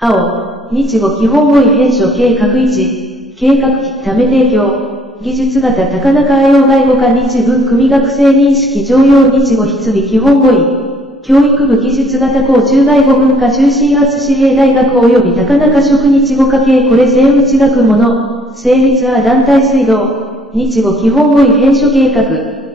青、日語基本語彙編書計画1、計画機ため提供、技術型高中愛用外語科日文組学生認識常用日語筆尾基本語彙、教育部技術型校中外語文化中心厚紙幣大学及び高中食日語科系これ全内学もの、成立は団体水道、日語基本語彙編書計画、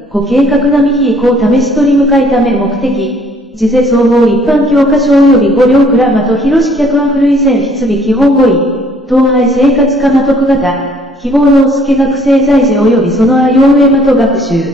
故計画並み非行試し取り向かいため目的、事前総合一般教科書及び五両倉間と広し客は古い線筆尾基本語彙、東配生活科間徳型、希望の助学生在時及びその愛用上間と学習。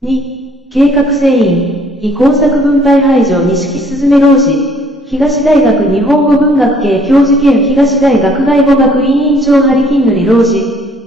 2、計画性員、移工作分配排除西すずめ老師、東大学日本語文学系教授兼東大学外語学院委員長張金塗老師、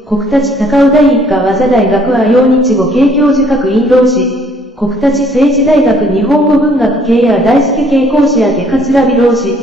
国立高尾第一科和座大学は陽日語系教授各院老師、国立政治大学日本語文学系や大輔系講師や手桂美老師、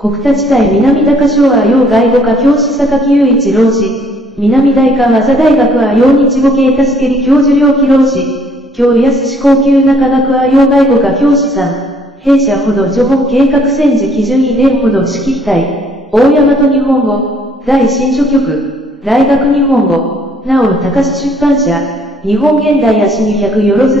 国立大南高昭和陽外語科教師坂木雄一老師、南大科和座大学は陽日語系助けり教授領木老師、教安志高級中学は陽外語科教師さん、弊社ほど助本計画戦時基準遺伝ほど指揮体、大山と日本語、第新書局、来学日本語、なお高志出版社、日本現代足200よろず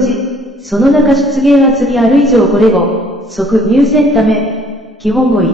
じ、その中出現厚みある以上これ後、即入選ため、基本語彙。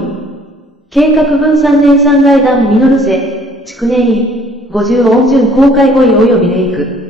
計画分3年3階段ミノルセ、築年位、50音順公開語彙及びレイク。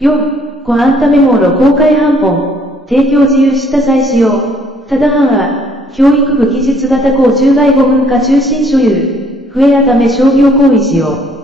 4、コアンタメモーロ公開版本、提供自由した再使用、ただはは、教育部技術型校中外語文化中心所有、笛やため商業行為使用。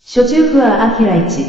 初中府はアキラ1。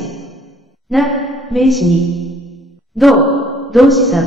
な、名詞に。同、動詞3。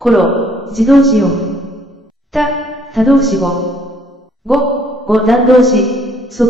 頃、自動詞4。た、他動詞5。5、5段動詞、即、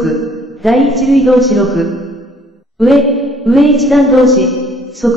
第一類動詞6。上、上一段動詞、即、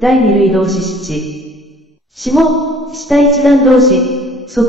第二類動詞七。下、下一段動詞、即、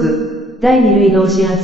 第二類動詞八。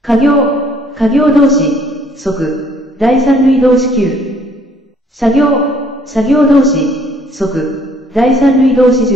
家業、家業動詞、即、第三類動詞九。作業、作業動詞、即、第三類動詞十。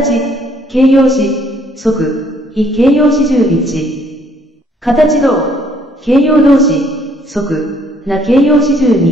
形、形容詞、即、非形容詞十一。形動、形容動詞、即、な形容詞十二。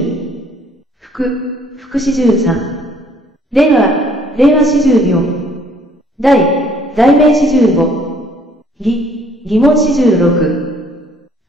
服、副四十三。令和、令和四十四。代、代名四十五。疑、疑問四十六。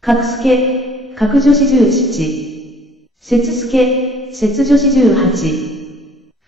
格付け、格助四十七。節付け、節助四十八。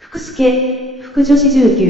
福付け、福助四十九。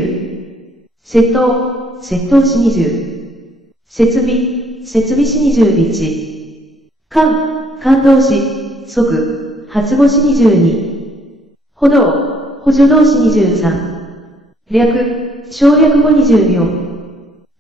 窃盗、窃盗四二十。設備、設備四二十一。感、感動詞、即、発語詞二十二。歩道、補助動詞23。略、省略語24。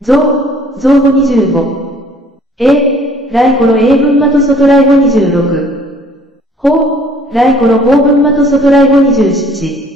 増、増語25。え、来頃英文マと外来語26。法、来頃法文マと外来語27。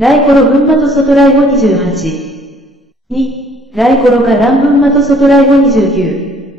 来頃文マと外来語28。2、来頃か乱文マと外来語29。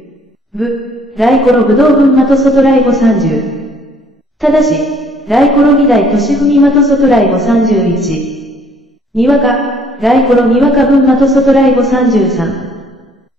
部、来頃武道文マと外来語30。ただし、ライコロ2台都市踏まと外来語31。にわか、ライコロにわか分まと外来語33。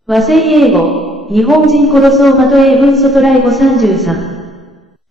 和製英語、日本人殺そうまと英文外来語33。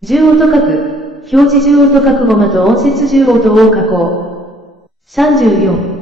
十音と書く、表示十音と書く語まと音節十音と大加工。34。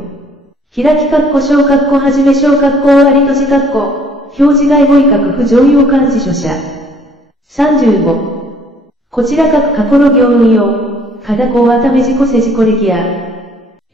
開き括弧小括弧はじめ小括弧終わり閉じ括弧、表示外語威嚇不常用漢字書者。35。こちら各過去の行運用、かだこわためじこせじこ歴や。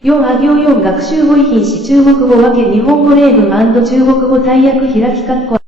4あ行4学習語彙品詞中国語分け日本語例文中国語大訳開き括弧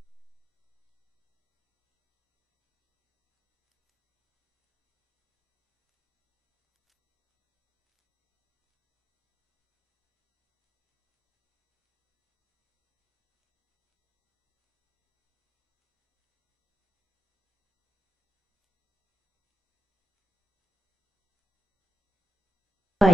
あ、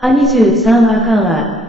あ23あかんあ。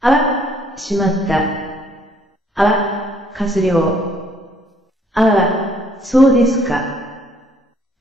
あ、しまった。あ、かすりょう。ああ、そうですか。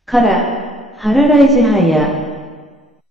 から、はららいじはや。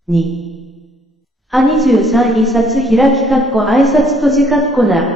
2。あ23一冊開きかっこ挨拶とじかっこな。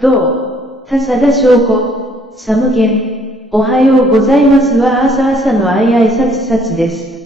どう、田貞翔子、サムゲン、おはようございますは朝朝のあいあいさつさつです。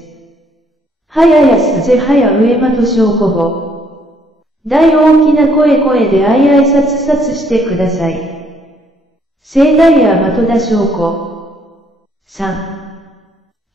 はややすぜはや上間と翔子語。大大きな声声であいあいさつさつしてください。盛大や的田翔子。3。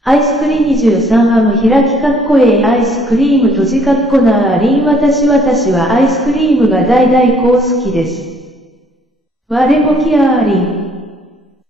アイスクリ23ハム開きかっこええアイスクリーム閉じかっこなーりん私私はアイスクリームが大大好好きです。我もきあーりん。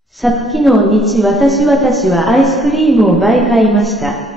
昨昨日日私私はアイスクリームを倍買いました。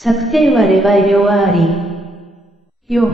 昨天はレバイ両アーリ。4。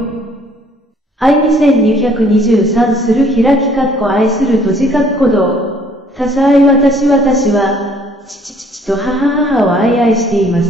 愛2223する開きかっこ愛する閉じかっこ道。多彩私私は、父父と母母を愛愛しています。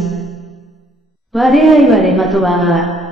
我愛我まとは、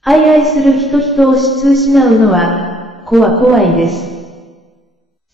愛愛する人人を失失うのは、子は怖いです。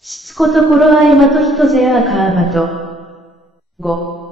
しつこところあいまと人ぜあかあまと。5。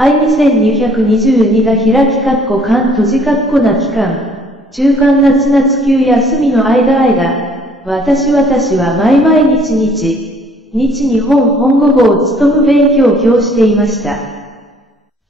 愛2222が開きかっこ間閉じかっこな期間。中間夏夏休休みの間間。私私は毎毎日日、日日本本語語を務む勉強を教していました。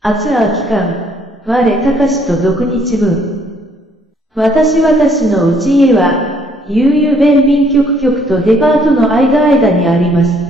暑あ期間、我たかしと独日分。私私のうち家は、悠々弁便局局とデパートの間間にあります。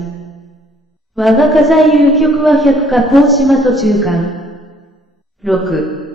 我が家在有局は百科高島と中間。6。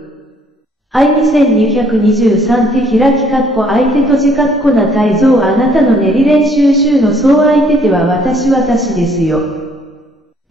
I 2223手開きかっこ相手とじかっこな体造あなたの練り練習集の総相手手は私私ですよ。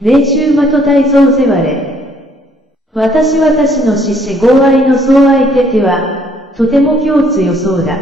練習まと体造ぜわれ。私私の獅子合愛の総相手手は、とても強強そうだ。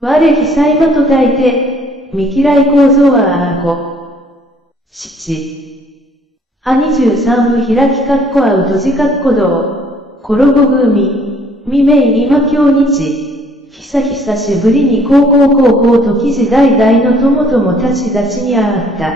我被災まとたいて、見嫌い構造はあこ。七。あ二十三部開きかっこあう閉じかっこ道。コロゴグミ。未明今今日日。久久しぶりに高校高校と記事代々の友とも立ち立ちにあった。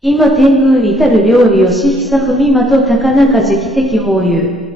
今天宮至る料理をし久文間と高中時期的法有。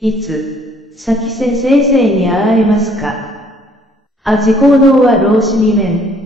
いつ、先先生生に会えますかあ自行動は老子未面。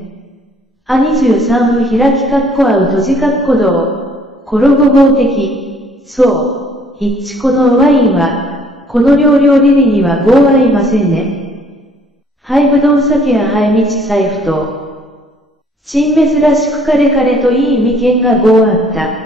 あ23部開きかっこあう閉じかっこ道。コロゴ合的。そう。一致このワインは、この両料理には合合いませんね。廃ぶどう酒や廃道財布と。珍珍しくかれかれといい眉間が合あった。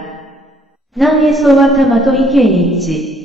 南へそは玉と意見一致。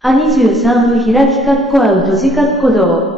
あ23部開きかっこあう閉じかっこ道。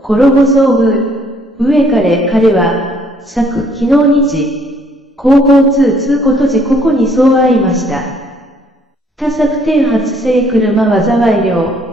転ぼ遭遇、上彼彼は、昨、昨日日、高校通通ことじここにそう会いました。多作天発生車は災い量。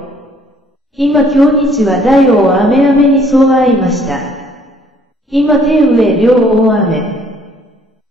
今今日日は大王雨雨にそう会いました。今天上両大雨。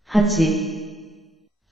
八。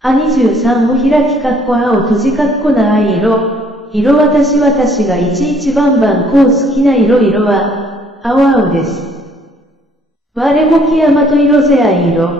あ23を開きかっこ青閉じかっこな藍色。色私私がいちいちバンバンこう好きな色色は、青々です。我も木山と色ぜあい色。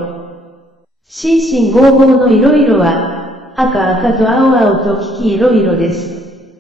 心身合合の色々は、赤赤と青々と黄き色々です。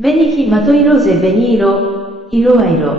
紅ひまと色ぜ紅色、色は色。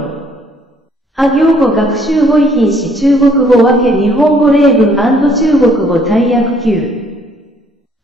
あ行語学習語遺品詞中国語分け日本語例文中国語大訳級。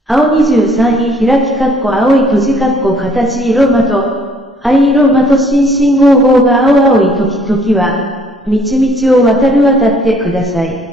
青23位開きかっこ青い閉じかっこ形色的。藍色まと心身合合が青々い時々は、道道を渡る渡ってください。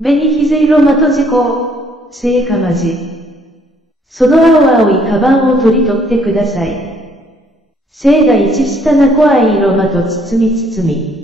紅ひぜ色まと事故、聖火まじ。その青々いカバンを取り取ってください。聖が一下なこ藍色まと包み包み。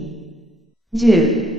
十。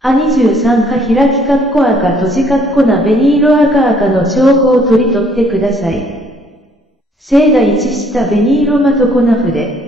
あ23か開きかっこ赤閉じかっこな紅色赤赤の証拠を取り取ってください。聖が一した紅色まと粉筆。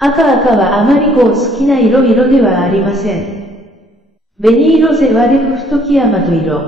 赤赤はあまりこう好きな色色ではありません。紅色ぜ割れふ太き山と色。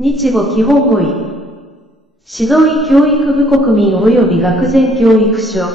日語基本語彙。指導医教育部国民及び学前教育所。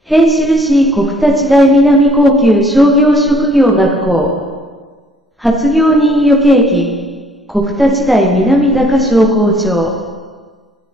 編印国立大南高級商業職業学校。発業人予計記。国立大南高商工庁。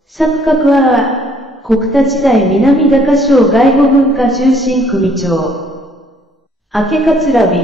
錯覚は、国立大南高省外語文化中心組長。明けかつらび、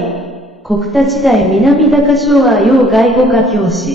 国田地大南高昭和洋外語科教師。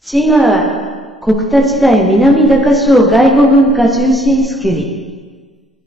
チンアー、国田地大南高小外語文化中心スケリ。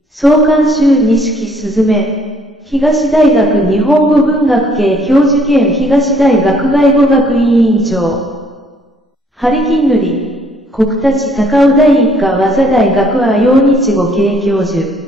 総監修西木すずめ、東大学日本語文学系教授兼東大学外語学院委員長。ハリキンヌリ、国田地高尾大一家和座大学は洋日語系教授。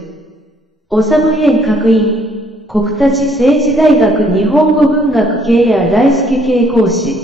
おさむへん学院、国田地政治大学日本語文学系や大輔系講師。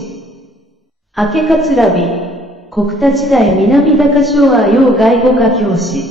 明けかつらび、国田地大南高昭和洋外語科教師。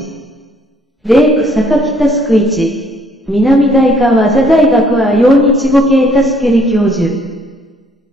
レイク坂北スク一、南大科和座大学は洋日語系助けり教授。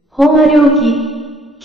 本和良記、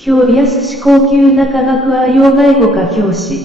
教安志高級中学は洋外語科教師。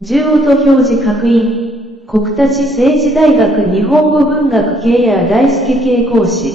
重音表示確認、国立政治大学日本語文学系や大輔系講師。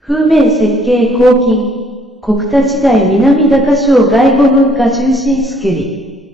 風面設計後金、国立大南高省外語文化中心スケリ。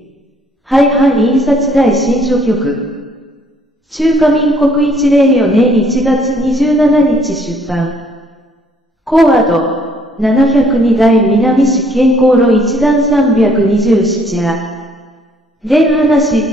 廃藩印刷大新書局。中華民国104年1月27日出版。コーワード、702代南市健康路1段327あ。電話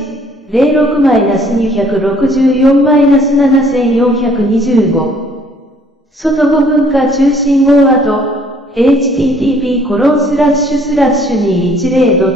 06-264-7425外語文化中心号アド http コロンスラッシュスラッシュ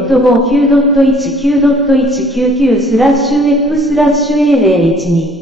210.59.19.199スラッシュ f スラッシュ a012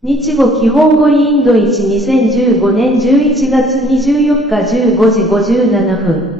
日語基本語インド1 2015年11月24日15時57分。